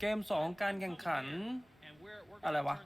เกม 2 การแข่งขัน อะไรวะ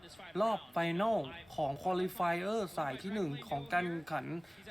รอบไฟนอลของคอลิฟายเออร์สายที่ 1 ของการแข่งขัน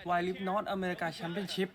วายลิฟนอตอเมริกาแชมเปี้ยนชิพ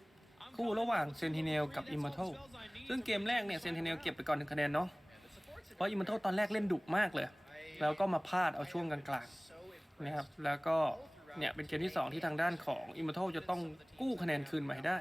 คู่ระหว่างเซนติเนลกับอิม o ม t ทซึ่งเกมแรกเนี่ยเซนติเนลเก็บไปก่อนหนึ่งคะแนนเนาะเพราะอิม o ม t ทตอนแรกเล่นดุมากเลย แล้วก็มาพลาดเอาช่วงกลางๆนะครับแล้วก็เนี่ยเป็นเกมที่ 2 ที่ทางด้านของอิม o ม t ทจะต้องกู้คะแนนคืนมาให้ได้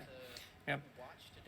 นะครับ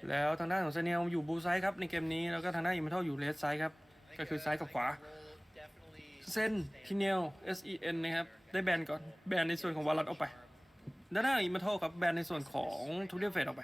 แล้วทางด้านของเซนเนลอยู่บูไซด์ครับในเกมนี้แล้วก็ทางด้านอิม o ม t ทอยู่เลสไซด์ครับ ก็คือซ้ายกับขวาเซนทีเนล S E N นะครับ ได้แบนก่อน แบนในส่วนของวาลัดออกไปด้านหน้าอิม o ม t ครับ แบนในส่วนของทูเดียเฟสออกไป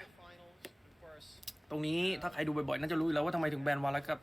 ตรงนี้ถ้าใครดูบ่อยๆ น่าจะรู้อยู่แล้วว่าทำไมถึงแบนวาลัดกับ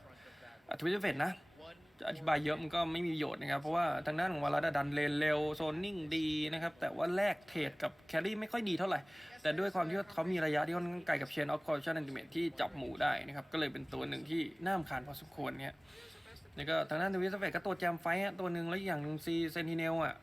ทูเดียเฟสนะ จะอธิบายเยอะมันก็ไม่มีประโยชน์นะครับ เพราะว่าทางด้านของวาลัดดันเลนเร็วโซนนิ่งดีนะครับ แต่ว่าแลกเทรดกับแครี่ไม่ค่อยดีเท่าไหร่ แต่ด้วยความที่ว่าเขามีระยะที่ค่อนข้างไกลกับเชนออฟคอร์ชันแอนติเมทที่จับหมูได้นะครับ ก็เลยเป็นตัวหนึ่งที่น่ารำคาญพอสมควรเนี่ย แล้วก็ทางด้านทวิสเฟกก็ตัวแจมไฟตัวหนึ่งแล้วอีกอย่างหนึ่งซีเซนติเนลอะ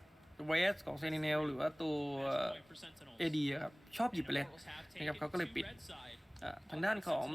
เวสของเซนติเนลหรือว่าตัวเอดีครับ ชอบหยิบไปเลยนะครับเขาก็เลยปิดทางด้านของ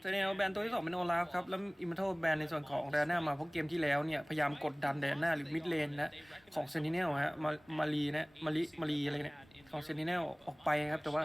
เซนติเนลแบนตัวที่สองเป็นโอลาฟครับ แล้วอิม o ม t ทแบนในส่วนของแดน่ามาเพราะเกมที่แล้วเนี่ย พยายามกดดันแดน่าหรือมิดเลนนะ ของเซนติเนลฮะมามารีนะมารีมารีอะไรเนี่ยของเซนติเนลออกไปครับ แต่ว่า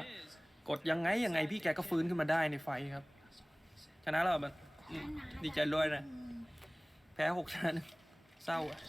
กดยังไงยังไงพี่แกก็ฟื้นขึ้นมาได้ในไฟครับ ชนะแล้วแบบดีใจด้วยนะ แพ้หกชนะหนึ่งเศร้าอะ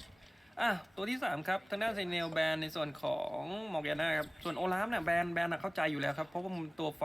อะตัวที่ 3 ครับ ทางด้านเซนเนลแบนในส่วนของมอร์แกนาครับ ส่วนโอลาฟเนี่ยแบนแบนเข้าใจอยู่แล้วครับ เพราะว่ามันตัวไฟ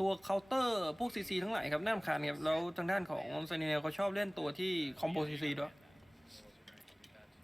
ตัวเคาน์เตอร์พวกซีซีทั้งหลายครับน่ารำคาญครับ แล้วทางด้านของเซนเนลเขาชอบเล่นตัวที่คอมโบซีซีด้วย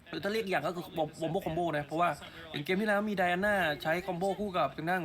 หรือถ้าเรียกอย่างก็คือบอมบอมโบคอมโบนะ เพราะว่าอย่างเกมที่แล้วมีไดอาน่าใช้คอมโบคู่กับทางด้าน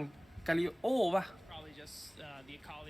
กาลิโอป่ะ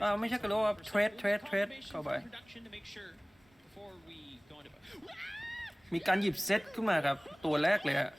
อ่าไม่ใช่กาลิโอครับเทรดเทรดเทรดเข้าไป มีการหยิบเซตขึ้นมาครับ ตัวแรกเลยฮะ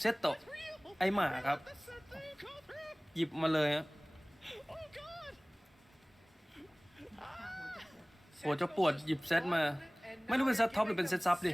เซตโตไอหมาครับ หยิบมาเลยฮะโหจะปวดหยิบเซตมา ไม่รู้เป็นเซตท็อปหรือเป็นเซตซับดิ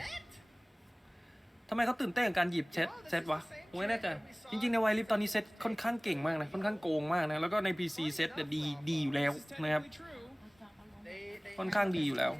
ทำไมเขาตื่นเต้นกับการหยิบเซตเซตวะผมไม่แน่ใจจริงๆในไวลิฟตอนนี้เซตค่อนข้างเก่งมากนะค่อนข้างโกงมากนะแล้วก็ใน PC เซตเนี่ยดีดีอยู่แล้วนะครับค่อนข้างดีอยู่แล้ว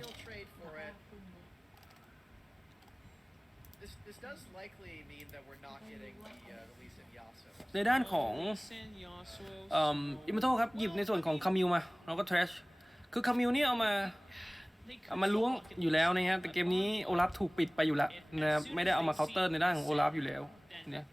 ในด้านของเอ่ออิมโตครับ หยิบในส่วนของคามิวมาแล้วก็เทรชคือคามิวนี่เอามาเอามาล้วงอยู่แล้วนะครับแต่เกมนี้โอลาฟถูกปิดไปอยู่แล้วนะครับไม่ได้เอามาเคาน์เตอร์ในด้านของโอลาฟอยู่แล้วเนี่ย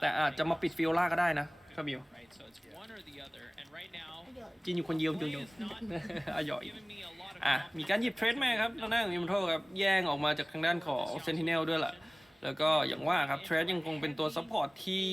แต่อาจจะมาปิดฟิโอล่าก็ได้นะคามิวกินอยู่คนเดียวจริงๆอร่อยอะมีการหยิบเทรดมาครับทางด้านของอิมโทครับแย่งออกมาจากทางด้านของเซนติเนลด้วยล่ะ แล้วก็อย่างว่าครับเทรดยังคงเป็นตัวซัพพอร์ตที่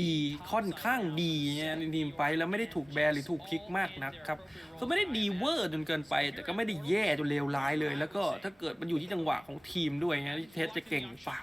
ดีค่อนข้างดีเนี่ยในทีมไปแล้วไม่ได้ถูกแบนหรือถูกพลิกมากนักครับคือไม่ได้ดีเวอร์จนเกินไป แต่ก็ไม่ได้แย่จนเลวร้ายเลย แล้วก็ถ้าเกิดมันอยู่ที่จังหวะของทีมด้วยนะที่เทสจะเก่งหรือเปล่า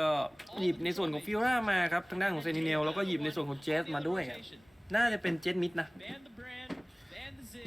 ก็หยิบในส่วนของฟิโอร่ามาครับทางด้านของเซนิเนลแล้วก็หยิบในส่วนของเจสมาด้วยครับน่าจะเป็นเจสมิดนะ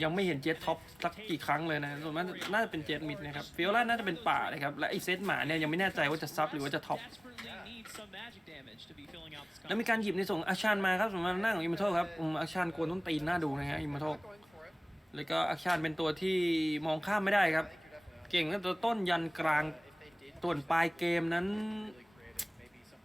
ยังไม่เห็นเจ็ตท็อปสักกี่ครั้งเลยนะส่วนมากน่าจะเป็นเจ็ตมิดนะครับฟิโอล่าน่าจะเป็นป่าเลยครับและไอเซตหมาเนี่ยยังไม่แน่ใจว่าจะซับหรือว่าจะท็อปแล้วมีการหยิบในส่งอาชานมาครับสำหรับหน้าของอิมเมทครับอืมอาชานกวนต้นตีนหน้าดูนะฮะอิมเทลแล้วก็อาชานเป็นตัวที่มองข้ามไม่ได้ครับ เก่งตั้งแต่ต้นยันกลางส่วนปลายเกมนั้น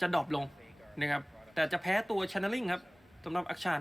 จะดรอปลงนะครับแต่จะแพ้ตัวช n น e ลิงครับสำหรับอาชาน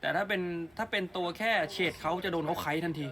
แต่ถ้าเป็นถ้าเป็นตัวแค่เฉดเขาจะโดนเขาไขทันที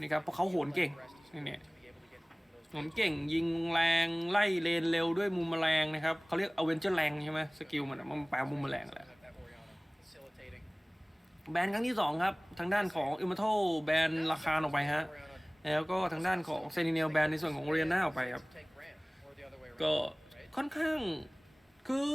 นะครับเพราะเขาโหนเก่งนี่เนี่ยโหนเก่งยิงแรงไล่เลนเร็วด้วยมุมแมลงนะครับเขาเรียกอเวนเจอร์แรงใช่ไหมสกิลมันมันแปลมุมแมลงแหละแบนครั้งที่สองครับ ทางด้านของอิมม t ทแบนราคาออกไปฮะ แล้วก็ทางด้านของเซนิเนลแบนในส่วนของเรียนนาออกไปครับ ก็ค่อนข้างคือ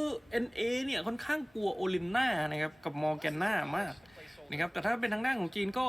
NA เนี่ย ค่อนข้างกลัวโอลินนานะครับ กับมอร์แกนนามาก นะครับแต่ถ้าเป็นทางด้านของจีนก็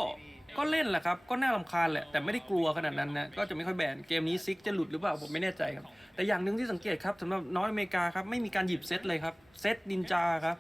ก็เล่นแหละครับ ก็น่ารำคาญแหละแต่ไม่ได้กลัวขนาดนั้นนะก็จะไม่ค่อยแบนเกมนี้ซิกจะหลุดหรือเปล่าผมไม่แน่ใจครับ แต่อย่างหนึ่งที่สังเกตครับสำหรับน้อยอเมริกาครับไม่มีการหยิบเซตเลยครับเซตนินจาครับ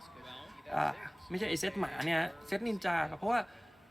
อ่าไม่ใช่ไอเซตหมาเนี่ยเซตนินจาครับเพราะว่า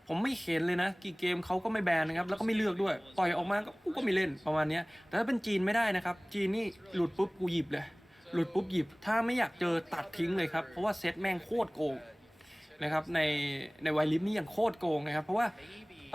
ผมไม่เห็นเลยนะ กี่เกมเขาก็ไม่แบนนะครับ แล้วก็ไม่เลือกด้วย ปล่อยออกมาก็กูก็ไม่เล่นประมาณนี้แต่ถ้าเป็นจีนไม่ได้นะครับ จีนนี่หลุดปุ๊บกูหยิบเลย หลุดปุ๊บหยิบ ถ้าไม่อยากเจอตัดทิ้งเลยครับ เพราะว่าเซตแม่งโคตรโกง นะครับในในไวลิฟนี่อย่างโคตรโกงนะครับ เพราะว่า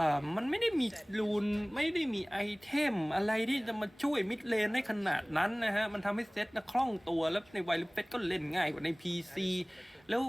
อ่ามันไม่ได้มีรูนไม่ได้มีไอเทมอะไรที่จะมาช่วยมิดเลนได้ขนาดนั้นนะฮะ มันทำให้เซตนะคล่องตัวแล้วในไวลิเฟสก็เล่นง่ายกว่าใน PC แล้ว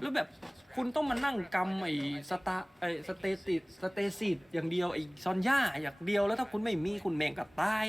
แล้วแบบคุณต้องมานั่งกำไอ้สตาไอ้สเตติสเตซิตอย่างเดียวไอ้ซอนย่าอย่างเดียวแล้วถ้าคุณไม่มีคุณแม่งก็ตาย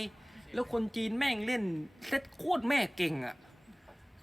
แล้วคนจีนแม่งเล่นเซตโคตรแม่เก่งอะ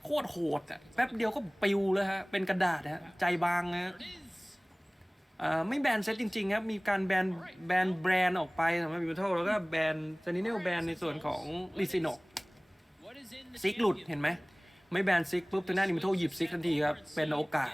โคตรโหดอะแป๊บเดียวก็ปิวเลยฮะ เป็นกระดาษฮะ ใจบางนะฮะอ่าไม่แบนเซตจริงๆครับ มีการแบนแบนแบรนด์ออกไปสำหรับมิวเทลแล้วก็แบนซนิเนลแบนในส่วนของลิซิโนซิกหลุดเห็นไหม ไม่แบนซิกปุ๊บทางด้านนิมิโทหยิบซิกทันทีครับ เป็นโอกาส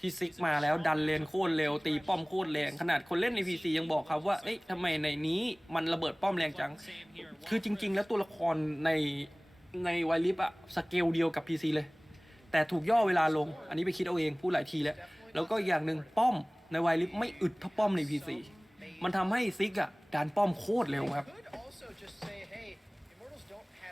ที่ซิกมาแล้วดันเลนโคตรเร็ว ตีป้อมโคตรแรง ขนาดคนเล่นใน PC ยังบอกครับว่า เอ๊ะทำไมในนี้มันระเบิดป้อมแรงจัง คือจริง ๆ แล้วตัวละครใน ในไวลิฟอะสเกลเดียวกับ PC เลย แต่ถูกย่อเวลาลง อันนี้ไปคิดเอาเองพูดหลายทีแล้ว แล้วก็อย่างหนึ่งป้อมในไวลิฟไม่อึดเท่าป้อมใน PC มันทำให้ซิกอะดันป้อมโคตรเร็วครับ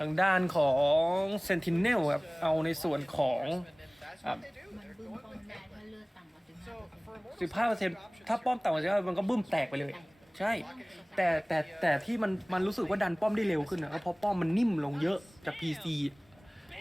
ทางด้านของเซนติเนลครับเอาในส่วนของมันบึ้มป้อมได้ถ้าเลือดต่ำกว่าสิบห้าเปอร์เซ็นต์ถ้าป้อมต่ำกว่าสิบห้ามันก็บึ้มแตกไปเลย ใช่ แต่แต่แต่ที่มันมันรู้สึกว่าดันป้อมได้เร็วขึ้นนะเพราะป้อมมันนิ่มลงเยอะ จาก PC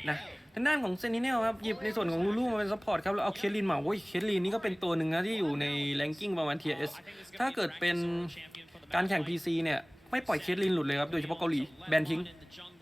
นะทางด้านของเซนิเนลครับหยิบในส่วนของลูลูมาเป็นซัพพอร์ตครับแล้วเอาเคทลินมาโอ้ยเคทลินนี่ก็เป็นตัวหนึ่งนะที่อยู่ในแรงกิ้งประมาณ tier S ถ้าเกิดเป็นการแข่ง PC เนี่ยไม่ปล่อยเคทลินหลุดเลยครับโดยเฉพาะเกาหลีแบนทิ้ง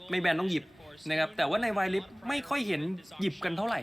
ไม่แบนต้องหยิบนะครับแต่ว่าในไวลิฟไม่ค่อยเห็นหยิบกันเท่าไหร่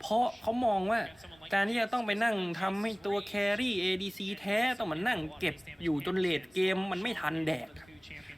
เพราะเขามองว่าการที่จะต้องไปนั่งทำให้ตัวแครี่ ADC แท้ต้องมานั่งเก็บอยู่จนเลดเกมมันไม่ทันแดก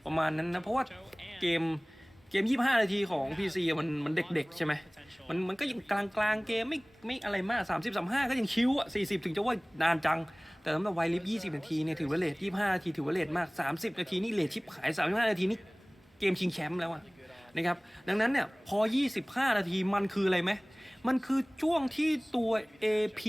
ประมาณนั้นนะ เพราะว่าเกม เกม 25 นาทีของ PC อะมันมันเด็กๆ ใช่ไหมมันมันก็ยังกลางกลางๆเกมไม่ไม่อะไรมาก 30 35 ก็ยังชิวอะ 40 ถึงจะว่านานจัง แต่สำหรับไวลิฟ20 นาทีเนี่ยถือว่าเลท25 นาทีถือว่าเลทมาก 30 นาทีนี่เลทชิบหาย 35 นาทีนี่เกมชิงแชมป์แล้วอะนะครับดังนั้นเนี่ยพอ 25 นาทีมันคืออะไรไหมมันคือช่วงที่ตัว AP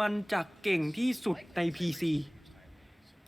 มันจะเก่งที่สุดใน PC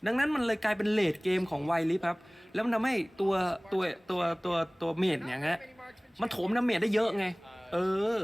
ดังนั้นมันเลยกลายเป็นเลดเกมของไวลิฟครับ แล้วมันทำให้ตัวตัวตัวตัวตัวเมดเนี่ยฮะมันโถมดาเมจได้เยอะไง เออ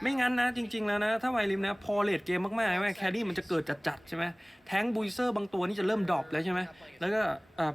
ไม่งั้นนะจริง ๆ แล้วนะ ถ้าไวลิฟนะ พอเลดเกมมากๆใช่ไหมแครี่มันจะเกิดจัดๆใช่ไหมแทงบูเซอร์บางตัวนี่จะเริ่มดรอปแล้วใช่ไหมแล้วก็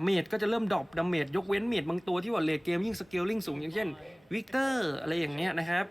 เมดก็จะเริ่มดรอปดาเมจยกเว้นเมดบางตัวที่ว่าเลดเกมยิ่งสเกลลิ่งสูงอย่างเช่นวิกเตอร์อะไรอย่างเงี้ยนะครับ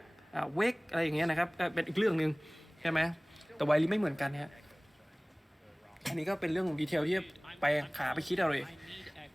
เวกอะไรอย่างเงี้ยนะครับก็เป็นอีกเรื่องหนึ่งใช่ไหมแต่ไวลิฟไม่เหมือนกันนะฮะอันนี้ก็เป็นเรื่องของดีเทลที่ไปขาไปคิดเอาเลย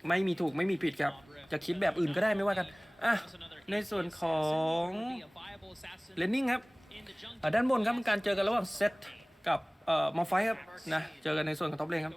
ไม่มีถูกไม่มีผิดครับ จะคิดแบบอื่นก็ได้ไม่ว่ากัน อะ ในส่วนของเลนนิ่งครับด้านบนครับเป็นการเจอกันระหว่างเซตกับเอ่อมาไฟครับนะเจอกันในส่วนของท็อปเลนครับ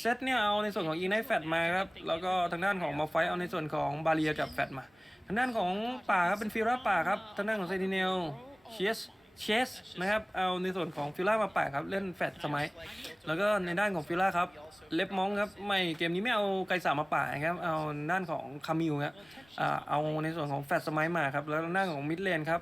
เซตเนี่ยเอาในส่วนของอีไนแฟตมาครับแล้วก็ทางด้านของมาไฟเอาในส่วนของบาเรียกับแฟตมา ทางด้านของป่าครับเป็นฟิราป่าครับทางด้านของเซนิเนลเชียส เชสนะครับ เอาในส่วนของฟิล่ามาป่าครับ เล่นแฟตสมัย แล้วก็ในด้านของฟิล่าครับ เล็บมองครับ ไม่เกมนี้ไม่เอาไกสามาป่านะครับ เอาด้านของคามิวครับเอาในส่วนของแฟตสมัยมาครับ แล้วด้านของมิดเลนครับ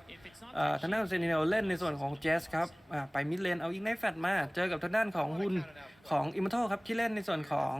อ่าทางด้านของเซนิเนลเล่นในส่วนของเจสครับไปมิดเลนเอาอีกไนแฟตมา เจอกับทางด้านของฮุนของอิมมอร์ทัลครับที่เล่นในส่วนของ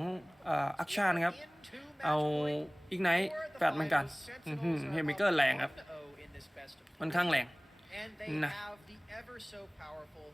อักชานครับ เอาอีกไนแฟตเหมือนกันเฮมิเกอร์แรงครับ in this best of ค่อนข้างแรง and they Nah. have the ever so powerful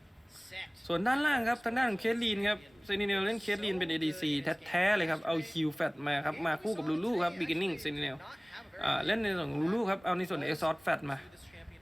set. ส่วนด้านล่างครับทางด้านของเคสลีนครับเซนิเนลเล่นเคสลีนเป็น ADC แท้ๆเลยครับเอาคิวแฟตมาครับมาคู่กับลูลูครับ beginning เซนิเนล Not have a very อ่าเล่นในส่วนของลูลูครับเอาในส่วนของเอซอสแฟตมา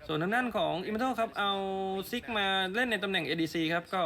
ส่วนทางด้านของอิมเมอร์ครับเอาซิกมาเล่นในตำแหน่ง ADC ครับก็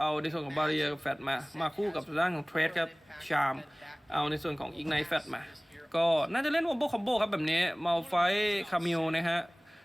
เอาในส่วนของบาเรียแฟตมามาคู่กับทางด้านของเทรดครับชามเอาในส่วนของอีกไนแฟตมา ก็น่าจะเล่นวอมโบคอมโบครับแบบนี้มาไฟคามิลนะฮะ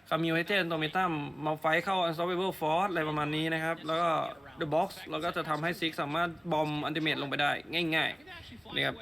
คามิลเฮเจนโตเมตัมมาไฟเข้า unstoppable force อะไรประมาณนี้นะครับ แล้วก็ the box แล้วก็จะทำให้ซิกสามารถบอมอันติเมตลงไปได้ง่ายนี่ครับ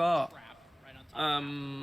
ก็ก็ๆอืม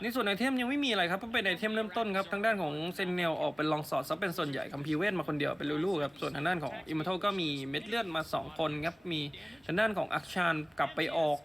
ในส่วนไอเทมยังไม่มีอะไรครับเพราะเป็นไอเทมเริ่มต้นครับทางด้านของเซนเนลออกเป็นลองสอดซับเป็นส่วนใหญ่คัมพีเวทมาคนเดียวเป็นลูลูครับส่วนทางด้านของอิมเมอร์ก็มีเม็ดเลือดมา 2 คนครับมีทางด้านของอักชานกลับไปออก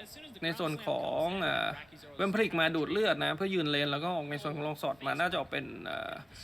ในส่วนของเวมพริกมาดูดเลือดนะเพื่อยืนเลนแล้วก็ออกในส่วนของลองสอดมาน่าจะออกเป็น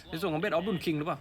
ในส่วนของเบดออฟดุนคิงหรือเปล่า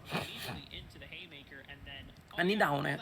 อันนี้เดานะ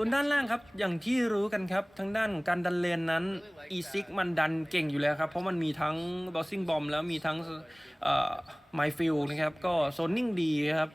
ส่วนด้านล่างครับอย่างที่รู้กันครับทางด้านของการดันเลนนั้นอีซิกมันดันเก่งอยู่แล้วครับ เพราะมันมีทั้งบอสซิ่งบอมแล้วมีทั้งไมฟิลนะครับ ก็โซนนิ่งดีครับ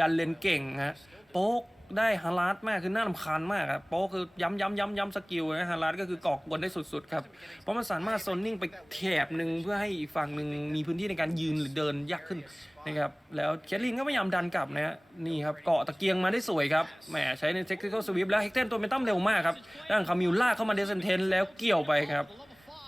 ดันเลนเก่งฮะโป๊ก ได้ฮาราดมากคือน่ารำคาญมากครับโป๊คือย้ำย้ำย้ำย้ำสกิลนะฮาราดก็คือก่อกวนได้สุดๆครับเพราะมันสามารถโซนนิ่งไปแถบหนึ่งเพื่อให้อีกฝั่งหนึ่งมีพื้นที่ในการยืนหรือเดินยากขึ้นนะครับแล้วเคทลินก็พยายามดันกลับนะฮะนี่ครับเกาะตะเกียงมาได้สวยครับแหมใช้ในเทคนิคอลสวิปแล้วเฮกเทนตัวเมนตั้มเร็วมากครับด้านคามิลล่าเข้ามาเดซเซนเทนแล้วเกี่ยวไปครับ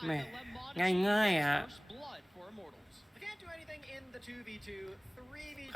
แหมง่ายๆฮะ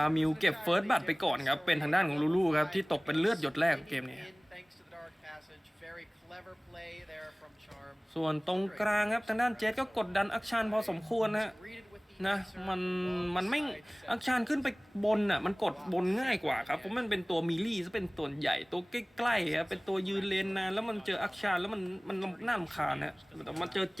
ามิลเก็บเฟิร์สบัตรไปก่อนครับ เป็นทางด้านของลูลูครับ ที่ตกเป็นเลือดหยดแรกของเกมนี้ In thanks to the dark passage. Very clever play there from Charm. ส่วนตรงกลางครับ ทางด้านเจสก็กดดันอักชานพอสมควรนะฮะ Greeted with the นะ answer มัน from มันไม่ side set. อักชานขึ้นไปบนอะ มันกดบนง่ายกว่าครับเพราะมันเป็นตัวมิลลี่ซะเป็นตัวใหญ่ตัวใกล้ๆครับเป็นตัวยืนเลนนานแล้วมันเจออักชานแล้วมันมันน่ารำคาญนะแต่มาเจอเจ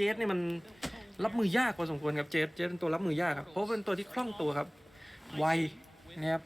สนี่มันรับมือยากพอสมควรครับเจสเจสเป็นตัวรับมือยากครับเพราะเป็นตัวที่คล่องตัวครับไว นะครับ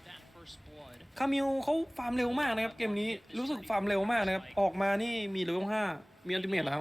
คามิลเขาฟาร์มเร็วมากนะครับ เกมนี้รู้สึกฟาร์มเร็วมากนะครับ ออกมานี่มีเลเวลห้ามีอัลติเมทแล้ว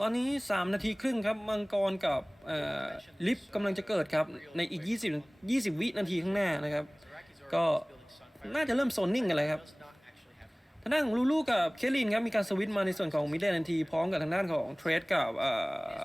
ตอนนี้ 3 นาทีครึ่งครับ มังกรกับเอ่อลิฟต์กำลังจะเกิดครับ ในอีก 20 20 วินาทีข้างหน้านะครับ Zaraki's ก็ already building Sunfire. น่าจะเริ่มโซนนิ่งกันเลยครับ Does not actually have ทางด้านของลูลูกับเคลลินครับมีการสวิตช์มาในส่วนของมิดเดิลทันที พร้อมกับทางด้านของเทรดกับเอ่อ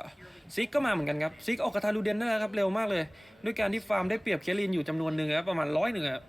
ซิกก็มาเหมือนกันครับซิกออกกระทาลูเดนได้แหล้วครับเร็วมากเลย ด้วยการที่ฟาร์มได้เปรียบเคลินอยู่จำนวนหนึ่งครับประมาณร้อยหนึ่งครับ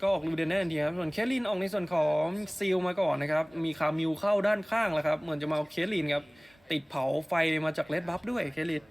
ก็ออกลูเดนได้ทันทีครับส่วนเคลินออกในส่วนของซีลมาก่อนนะครับมีคามิวเข้าด้านข้างแล้วครับเหมือนจะมาเอาเคลินครับติดเผาไฟมาจากเลดบัฟด้วยเคลิน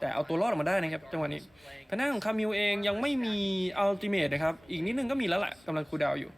แต่เอาตัวรอดออกมาได้นะครับจังหวะนี้ทางด้านของคามิวเองยังไม่มีอัลติเมทนะครับอีกนิดนึงก็มีแล้วแหละกำลังคูดาวอยู่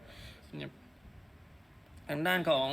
ทางด้านของ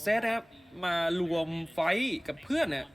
เซตครับ มารวมไฟกับเพื่อนเนี่ย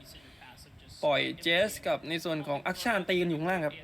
ปล่อยเจสกับในส่วนของอักชานตีกันอยู่ข้างล่างครับ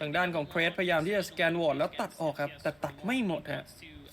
ทางด้านของเครสพยายามที่จะสแกนวอร์ดแล้วตัดออกครับ แต่ตัดไม่หมดฮะ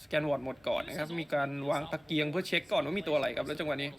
สแกนวอร์ดหมดก่อนนะครับ มีการวางตะเกียงเพื่อเช็คก่อนว่ามีตัวอะไรครับแล้วจังหวะนี้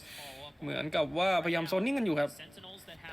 เหมือนกับว่าพยายามโซนนิ่งกันอยู่ครับ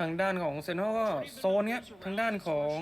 ทางด้านของเซนโนก็โซนเนี้ยทางด้านของ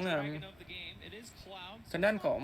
ทางด้านของ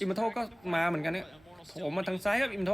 อิมโทก็มาเหมือนกันเนี่ยโถมมาทางซ้ายครับอิมโท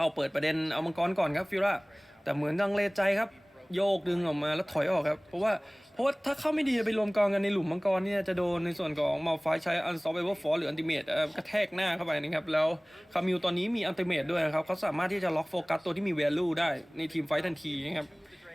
เข้าเปิดประเด็นเอามังกรก่อนครับฟิล่าแต่เหมือนดังเลใจครับ โยกดึงออกมาแล้วถอยออกครับ เพราะว่าเพราะว่าถ้าเข้าไม่ดีจะไปรวมกองกันในหลุมมังกรเนี่ยจะโดนในส่วนของมาไฟใช้อันซอฟเวอร์ฟอร์หรืออันติเมตกระแทกหน้าเข้าไปนะครับ แล้วคามิวตอนนี้มีอันติเมตด้วยนะครับเขาสามารถที่จะล็อกโฟกัสตัวที่มี value ได้ในทีมไฟทันทีนะครับ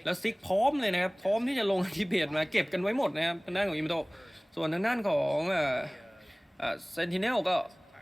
แล้วซิกพร้อมเลยนะครับ พร้อมที่จะลงอันติเมตมาเก็บกันไว้หมดนะครับทางด้านของอิมโตส่วนทางด้านของเซนติเนลก็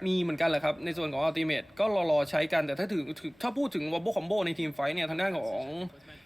มีเหมือนกันแหละครับ ในส่วนของอัลติเมตก็รอๆใช้กันแต่ถ้าถึงถ้าพูดถึงว o บโบคอมโบในทีมไฟท์เนี่ยทางด้านของ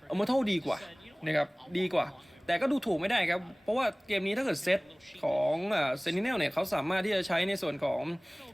เอมเทลดีกว่านะครับดีกว่า แต่ก็ดูถูกไม่ได้ครับ เพราะว่าเกมนี้ถ้าเกิดเซตของเซนิเนลเนี่ยเขาสามารถที่จะใช้ในส่วนของ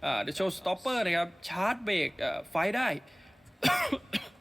เอ่อ The Showstopper นะครับชาร์จเบรกไฟได้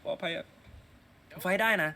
ขออภัยไฟได้นะ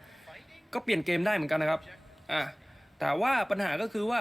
ก็เปลี่ยนเกมได้เหมือนกันนะครับอะแต่ว่าปัญหาก็คือว่า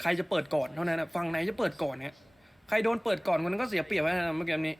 ใครจะเปิดก่อนเท่านั้นนะฝั่งไหนจะเปิดก่อนเนี่ย ใครโดนเปิดก่อนคนนั้นก็เสียเปรียบนะเมื่อเกมนี้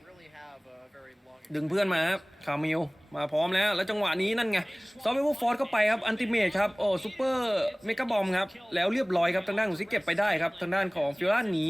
ดึงเพื่อนมาครับคามิลมาพร้อมแล้ว แล้วจังหวะนี้นั่นไงซอฟต์แวร์ฟอร์ดเข้าไปครับ อันติเมทครับ โอ้ซูเปอร์เมกาบอมครับ แล้วเรียบร้อยครับ ทางด้านของซิเก็บไปได้ครับ ทางด้านของฟิล่าหนี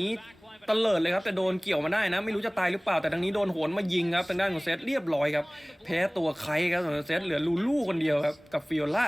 ตะเลิดเลยครับแต่โดนเกี่ยวมาได้นะ ไม่รู้จะตายหรือเปล่าแต่ทางนี้โดนโหนมายิงครับทางด้านของเซตเรียบร้อยครับ แพ้ตัวใครครับส่วนเซตเหลือลูลูคนเดียวครับกับฟิโอล่า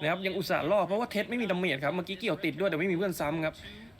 นะครับยังอุตส่าห์รอดเพราะว่าเท็ดไม่มีดาเมจครับเมื่อกี้เกี่ยวติดด้วยแต่ไม่มีเพื่อนซ้ำครับ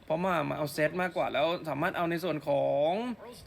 เพราะมามาเอาเซตมากกว่าแล้วสามารถเอาในส่วนของ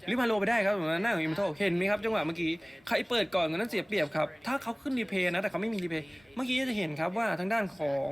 ลิมาโลไปได้ครับส่วนหน้าของอิมโทเห็นไหมครับจังหวะเมื่อกี้ใครเปิดก่อนคนนั้นเสียเปรียบครับถ้าเขาขึ้นรีเพย์นะแต่เขาไม่มีรีเพย์เมื่อกี้จะเห็นครับว่าทางด้านของ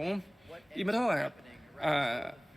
อิมโทครับอ่า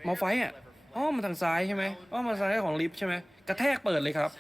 มาไฟอะอ้อมมาทางซ้ายใช่ไหมอ้อมมาซ้ายของลิฟใช่ไหมกระแทกเปิดเลยครับ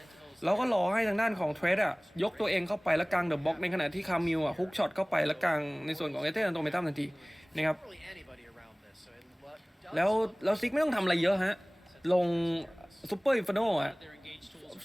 แล้วก็รอให้ทางด้านของเทรดอะยกตัวเองเข้าไปแล้วกางเดอะบ็อกในขณะที่คามิวอะฮุกช็อตเข้าไปแล้วกางในส่วนของเอเตอร์โตเมตัมทันทีนะครับ แล้วแล้วซิกไม่ต้องทำอะไรเยอะฮะ ลงซูเปอร์อินฟ n โนอะ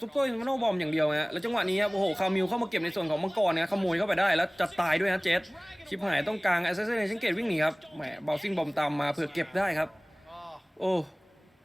ซูเปอร์อินฟ n โนบอมอย่างเดียวฮะแล้วจังหวะนี้ครับโอ้โหคามิวเข้ามาเก็บในส่วนของมังกรเนี่ยขโมยเข้าไปได้แล้วจะตายด้วยนะเจสชิบหายต้องกลาง Assassination Gate วิ่งหนีครับแหมเบลซิงบอมตามมาเผื่อเก็บได้ครับ Oh, โอ้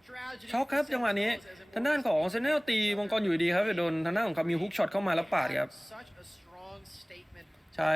tragedy ช็อกครับจังหวะนี้ทางด้านของเซนเนลตีมังกรอยู่ดีครับไปโดนทางด้านของคามิวฮุกช็อตเข้ามาแล้วปาดครับ Such a strong statement. ใช้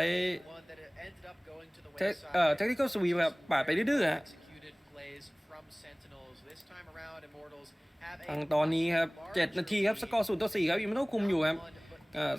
One that it ended up going to the เทค wayside. เอ่อเทคนิคอลสวีปแบบปาดไปดื้อๆฮะ ทางตอนนี้ครับ7นาทีครับสกอร์0ต่อ4ครับอิมโนคุมอยู่ครับ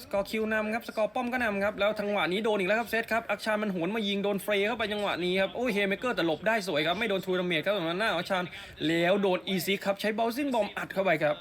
สกอร์คิวนำครับสกอร์ป้อมก็นำครับแล้วจังหวะนี้โดนอีกแล้วครับเซตครับอักชานมันหวนมายิงโดนเฟรเข้าไปจังหวะนี้ครับโอ้ยเฮเมเกอร์แต่หลบได้สวยครับไม่โดนทูร์เมทครับตรงนั้นหน้าอักชานแล้วโดนอีซิกครับใช้เบลซิ่งบอมอัดเข้าไปครับ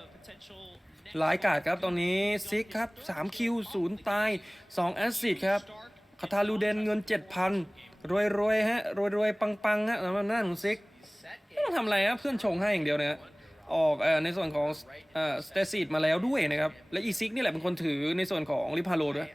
หลายกาดครับตอนนี้ซิกครับ3คิว0ตาย2แอสซิดครับคาทาลูเดนเงิน 7,000 รวยรวยๆฮะรวยรวยๆปังๆฮะสำหรับหน้าของซิกไม่ต้องทำอะไรฮะเพื่อนชงให้อย่างเดียวนะฮะ ออกอในส่วนของสเตซิดมาแล้วด้วยนะครับ และอีซิกนี่แหละเป็นคนถือในส่วนของลิพาโลด้วย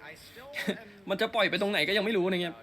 มันจะปล่อยไปตรงไหนก็ยังไม่รู้นะครับ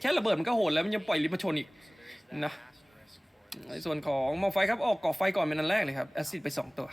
แค่ระเบิดมันก็โหดแล้วมันยังปล่อยลิมาชนอีกนะในส่วนของมอไฟครับออกก่อไฟก่อนเป็นอันแรกเลยครับแอซิดไป 2 ตัว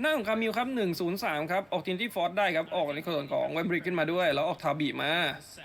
หน้าของคามิลครับ 103 ครับ ออกทีนที่ฟอร์สได้ครับ ออกในส่วนของเวมบริกขึ้นมาด้วย แล้วออกทาบีมา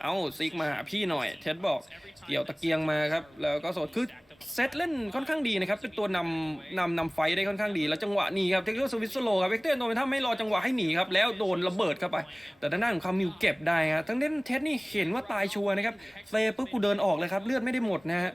เอ้าซิกมาหาพี่หน่อย เท็ดบอก เกี่ยวตะเกียงมาครับ แล้วก็โสดคือ เซตเล่นค่อนข้างดีนะครับเป็นตัวนำนำนำไฟได้ค่อนข้างดีแล้วจังหวะนี้ครับเทคนิคสวิตโลครับเวกเตอร์โดนไปถ้าไม่รอจังหวะให้หนีครับแล้วโดนระเบิดเข้าไป แต่ด้านหน้าของคามิลเก็บได้ครับทั้งเล่นเท็ดนี่เห็นว่าตายชัวร์นะครับเฟย์ปุ๊บกูเดินออกเลยครับเลือดไม่ได้หมดนะฮะ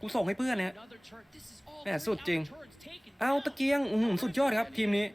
กูส่งให้เพื่อนนะฮะแหม่สุดจริง เอาตะเกียงอือหือสุดยอดครับทีมนี้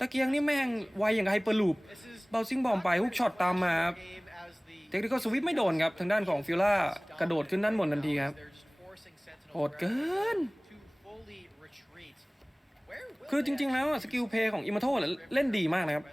ตะเกียงนี่แม่งไวอย่างไฮเปอร์ลูปเบลซิงบอมไปฮุกช็อตตามมาครับ game as the เทคนิคสวิตไม่โดนครับทางด้านของฟิล่ากระโดดขึ้นด้านบนทันทีครับ หดเกิน คือจริง ๆ แล้วสกิลเพย์ของอิมาโตเล่นดีมากนะครับ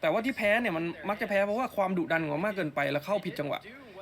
แต่ว่าที่แพ้เนี่ยมันมักจะแพ้เพราะว่าความดุดันของมากเกินไปแล้วเข้าผิดจังหวะ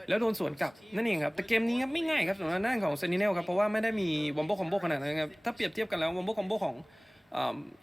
แล้วโดนสวนกลับนั่นเองครับ แต่เกมนี้ครับไม่ง่ายครับสำหรับด้านของเซนิเนลครับ เพราะว่าไม่ได้มีวอมโบคอมโบขนาดนั้นครับ ถ้าเปรียบเทียบกันแล้ววอมโบคอมโบของ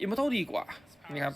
อิมาโตดีกว่านะครับ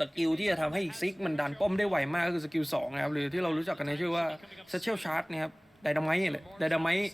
สกิลที่จะทำให้ซิกมันดันป้อมได้ไวมากก็คือสกิล2นะครับหรือที่เรารู้จักกันในชื่อว่าเซเชลชาร์ t นะครับ ไดนาไมต์เลยไดนาไมต์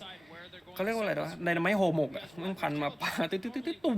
เขาเรียกว่าอะไรนะไดนาไมต์โฮมกอะมันพันมาปาตึ๊ดตึ๊ดตึ๊ดตึ๊ดตุ่ม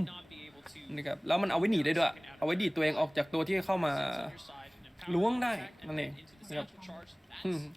นะครับแล้วมันเอาไว้หนีได้ด้วย เอาไว้ดีดตัวเองออกจากตัวที่เข้ามาล้วงได้นั่นเองนะครับ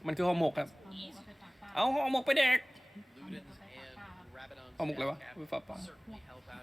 มันคือโฮมกครับ เอาโฮมกไปเด็กโฮหมกอะไรวะไปฝาป่า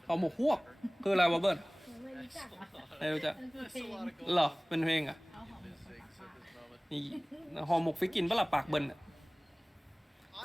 โฮหมกฮวก คืออะไรวะเบิร์นไม่รู้จักอะไม่รู้จักหรอ เป็นเพลงอะนี่ห่อหมกฟิกกินปะล่ะปากเบิร์นอะ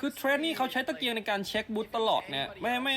คือเทรนนี่เขาใช้ตะเกียงในการเช็คบูทตลอดเนี่ยไม่ไม่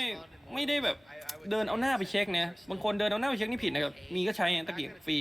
ไม่ได้แบบเดินเอาหน้าไปเช็คเนี่ยบางคนเดินเอาหน้าไปเช็คนี่ผิดนะครับ มีก็ใช้ตะเกียงฟรี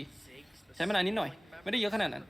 ใช้มานานนิดหน่อย ไม่ได้เยอะขนาดนั้น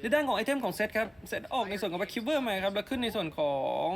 ในด้านของไอเทมของเซตครับ เซตออกในส่วนของแบ็คคิวเวอร์มาครับ แล้วขึ้นในส่วนของ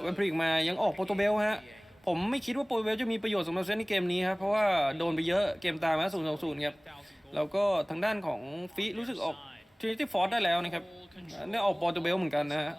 เวนพริกมายังออกโปรโตเบลฮะ ผมไม่คิดว่าโปรโตเบลจะมีประโยชน์สำหรับเซตในเกมนี้ครับ เพราะว่าโดนไปเยอะเกมตามมา0 2 0ครับ แล้วก็ทางด้านของฟีรู้สึกออกทรินิตี้ฟอร์ได้แล้วนะครับได้ออกโปรโตเบลเหมือนกันนะฮะ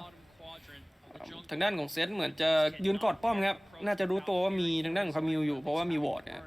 ทางด้านของเซตเหมือนจะยืนกอดป้อมครับ น่าจะรู้ตัวว่ามีทางด้านของคามิลอยู่เพราะว่ามีวอร์ดนะ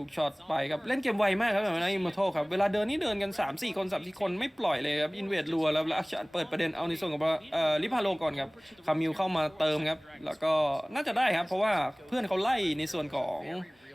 ถูกช็อตไปครับ เล่นเกมไวมากครับแบบนั้นอิมมอร์ทครับ เวลาเดินนี่เดินกัน 3 4 คน 3 4 คนไม่ปล่อยเลยครับ อินเวดรัวแล้วแล้วอัชาเปิดประเด็นเอาในส่วนของเอ่อลิพาโลก่อนครับ คามิลเข้ามาเติมครับ แล้วก็น่าจะได้ครับ เพราะว่าเพื่อนเขาไล่ในส่วนของ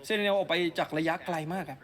เซเนลออกไปจากระยะไกลมากครับ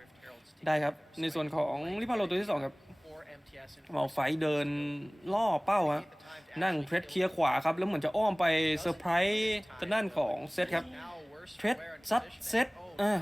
ได้ครับ ในส่วนของลิพาโลตัวที่สองครับเมาไฟเดินล่อเป้าฮะ นั่งเพรสเคลียร์ขวาครับ แล้วเหมือนจะอ้อมไปเซอร์ไพรส์ทางด้านของเซตครับเทรดซัดเซต Oh อ่า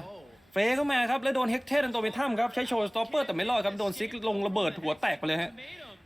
เฟเข้ามาครับ แล้วโดนเฮกเทสอันโตเมทัมครับ ใช้โชว์สต็อปเปอร์แต่ไม่รอดครับ โดนซิกลงระเบิดหัวแตกไปเลยฮะ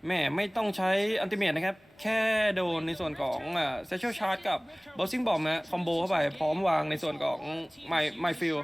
แม่ไม่ต้องใช้อันติเมตนะครับ แค่โดนในส่วนของอ่าเช a l ชาร์ t กับบอสซิงบอมนะคอมโบเข้าไปพร้อมวางในส่วนของไมไมฟิล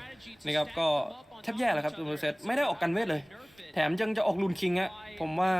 นะครับ ก็แทบแย่แล้วครับตัวเซตไม่ได้ออกกันเวทเลย แถมยังจะออกลูนคิงอะผมว่า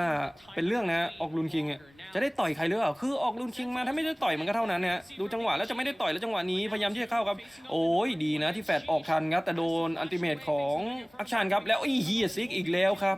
เป็นเรื่องนะออกลูนคิงอะ จะได้ต่อยใครหรือเปล่าคือออกลูนคิงมาถ้าไม่ได้ต่อยมันก็เท่านั้นนะฮะดูจังหวะแล้วจะไม่ได้ต่อยแล้วจังหวะนี้พยายามที่จะเข้าครับ โอ้ยดีนะที่แฟดออกทันครับแต่โดนอันติเมตของอักชานครับแล้วไอ้เฮียซิกอีกแล้วครับ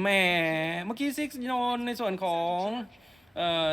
แหมเมื่อกี้ซิกโดนในส่วนของเอ่อ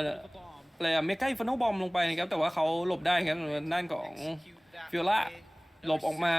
อะไรอะเมกาอิฟโนบอมลงไปนะครับแต่ว่าเขาหลบได้ครับด้านของฟิโอล่าหลบออกมา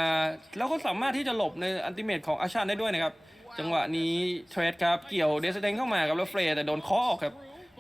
แล้วก็สามารถที่จะหลบในอันติเมตของอาชานได้ด้วยนะครับ จังหวะนี้เทรดครับ เกี่ยวเดสเดนเข้ามาครับแล้วเฟรแต่โดนคอออกครับ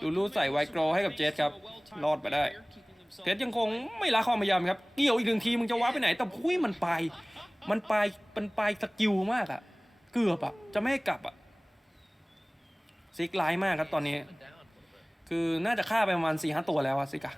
ลูลูใส่ไวโกรให้กับเจสครับรอดไปได้เจสยังคงไม่ละความพยายามครับ เกี่ยวอีกหนึ่งทีมึงจะว้าไปไหน แต่พุ้ยมันไป มันไปมันไปสกิลมากอะเกือบอะจะไม่ให้กลับอะซิกไลน์มากครับตอนนี้ คือน่าจะฆ่าไปประมาณสี่ห้าตัวแล้วอะซิกอะ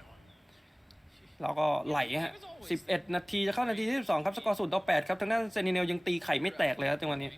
เราก็ไหลฮะสิบเอ็ดนาทีจะเข้านาทีที่สิบสองครับ สกอร์ศูนย์ต่อแปดครับทางด้านเซนิเนลยังตีไข่ไม่แตกเลยครับจังหวะนี้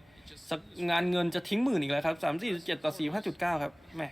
งานเงินจะทิ้งหมื่นอีกแล้วครับสามสี่เจ็ดต่อสี่ห้าจุดเก้าครับแหม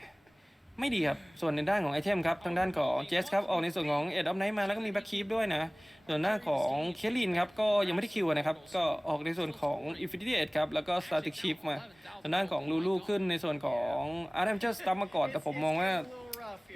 ไม่ดีครับ ส่วนในด้านของไอเทมครับทางด้านของเจสครับออกในส่วนของเอ็ดออฟไนท์มาแล้วก็มีแบ็คคีปด้วยนะ ส่วนหน้าของเคลินครับก็ยังไม่ได้คิวนะครับ ก็ออกในส่วนของอินฟินิตี้เอ็ดครับแล้วก็สตาร์ติกชิฟมาทางด้านของลูลูขึ้นในส่วนของอาร์เรมเจอร์สตัมมาก่อนแต่ผมมองว่า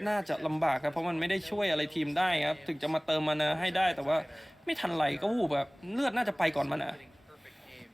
น่าจะลำบากครับเพราะมันไม่ได้ช่วยอะไรทีมได้ครับถึงจะมาเติมมานาให้ได้แต่ว่าไม่ทันไหลก็วูบแบบเลือดน่าจะไปก่อนมานนะ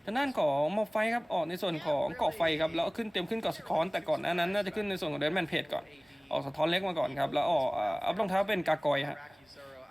ทางด้านของมอไฟครับออกในส่วนของเกาะไฟครับแล้วขึ้นเต็มขึ้นเกาะสะท้อนแต่ก่อนหน้านั้นน่าจะขึ้นในส่วนของเดนแมนเพจก่อนออกสะท้อนเล็กมาก่อนครับแล้วออกอัพรองเท้าเป็นกากอยฮะ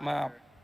มา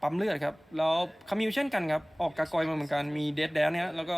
ปั๊มเลือดครับแล้วคามิวเช่นกันครับออกกากอยมาเหมือนกันมีเดดแดนเนี่ยแล้วก็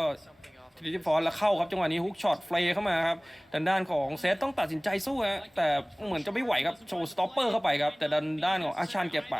ทริปฟอร์แล้วเข้าครับจังหวะนี้ฮุกช็อตเฟลเข้ามาครับด้านด้านของเซตต้องตัดสินใจสู้ฮะแต่เหมือนจะไม่ไหวครับโชว์สต็อปเปอร์เข้าไปครับแต่ด้านด้านของอาชานเก็บไป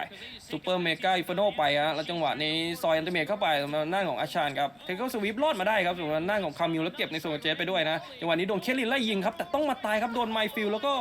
ซูเปอร์เมกาอิฟโนไปฮะแล้วจังหวะนี้ซอยอันเตเมทเข้าไปสำหรับด้านของอาชานครับเทคเกิลสวิปรอดมาได้ครับสำหรับด้านของคามิวแล้วเก็บในส่วนของเจสไปด้วยนะจังหวะนี้โดนเคลลินไล่ยิงครับแต่ต้องมาตายครับโดนไมฟิลแล้วก็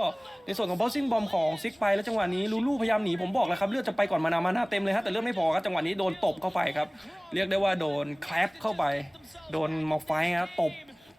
ในส่วนของบอสซิ่งบอมของซิกไปแล้วจังหวะนี้ลูลูพยายามหนีผมบอกแล้วครับเลือดจะไปก่อนมานามานาเต็มเลยฮะแต่เลือดไม่พอครับจังหวะนี้โดนตบเข้าไปครับเรียกได้ว่าโดนแคลปเข้าไป โดนมอไฟครับตบ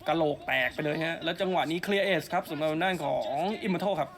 กะโหลกแตกไปเลยฮะแล้วจังหวะนี้เคลียร์เอสครับสำหรับด้านของอิมม r โ l ครับ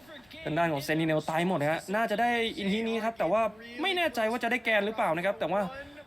เป็นด้านของเซนิเนลตายหมดฮะน่าจะได้อินทีนี้ครับแต่ว่าไม่แน่ใจว่าจะได้แกนหรือเปล่านะครับแต่ว่า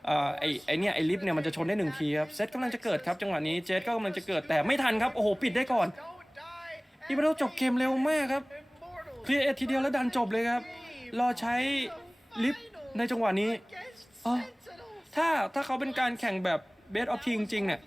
อ่อไอไอเนี่ยไอลิฟต์เนี่ยมันจะชนได้หนึ่งทีครับเซตกำลังจะเกิดครับจังหวะนี้เจสก็กำลังจะเกิดแต่ไม่ทันครับโอ้โหปิดได้ก่อนอิมม r โ l จบเกมเร็วมากครับเคลียร์เอสทีเดียวแล้วดันจบเลยครับรอใช้ลิฟต์ในจังหวะนี้ถ้าถ้าเขาเป็นการแข่งแบบเบสออฟทีจริงๆเนี่ย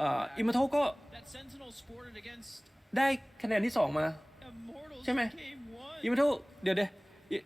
อ่อ comeback อิมม r โ l ก็ that Sentinel sported against ได้คะแนนที่สองมา Immortals ใช่ไหม in game one. อิมเมทัลเดี๋ยวเดี๋ยว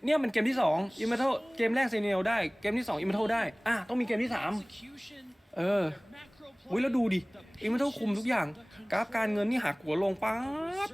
เนี่ยมันเกมที่ 2 อิมเมทัลเกมแรกเซเนียลได้เกมที่ 2 อิมเมทัลได้ อะ ต้องมีเกมที่ Execution, 3เออ macro อุ้ย play, แล้วดูดิ อิมเมทัลคุมทุกอย่าง กราฟการเงินนี่หักหัวลงปั๊บ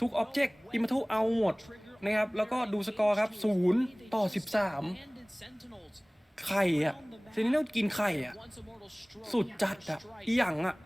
ทุกออบเจกต์อิมเมทัลเอาหมดนะครับ แล้วก็ดูสกอร์ครับ0ต่อ 13 handed Sentinels ไข่อะเซเนียลกินไข่อะ once Immortals struck สุดจัดอะอีหยังอะ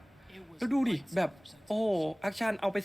แล้วดูดิ แบบ โอ้โหอักชันเอาไป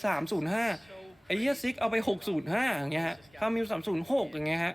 305ไอ้เหี้ยซิกเอาไป 605อย่างเงี้ยฮะคามิล306อย่างเงี้ยฮะ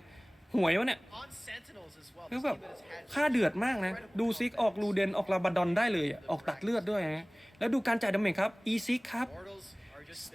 หวยวะเนี่ยคือแบบค่าเดือดมากนะ ดูซิกออกลูเดนออกลาบาดอนได้เลยอะออกตัดเลือดด้วยนะแล้วดูการจ่ายดาเมจครับอีซิกครับ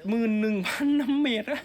หมื่นหนึ่งพันดาเมจอะ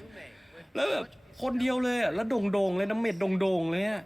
แล้วแบบคนเดียวเลยอะแล้วโด่งๆเลยดาเมจโด่งๆเลยอะ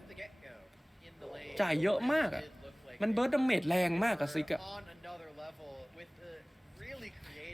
จ่ายเยอะมากอะมันเบิร์ดดาเมจแรงมากอะซิกอะ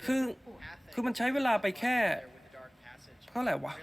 คือคือมันใช้เวลาไปแค่เท่าไหร่วะ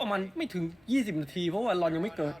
ประมาณไม่ถึง 20 นาที เพราะว่าลอนยังไม่เกิด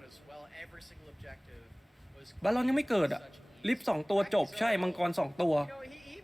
บาลอนยังไม่เกิดอะลิฟสองตัวจบใช่มังกรสองตัว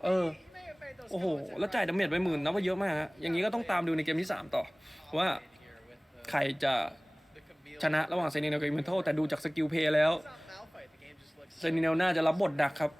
เออ โอ้โห แล้วจ่ายดาเมจไปหมื่นนับว่าเยอะมากฮะอย่างนี้ก็ต้องตามดูในเกมที่ 3 ต่อ ว่าใครจะชนะระหว่างเซนิเนลกับอิมเมนทัลแต่ดูจากสกิลเพลย์แล้วเซนิเนลน่าจะรับบทดักครับ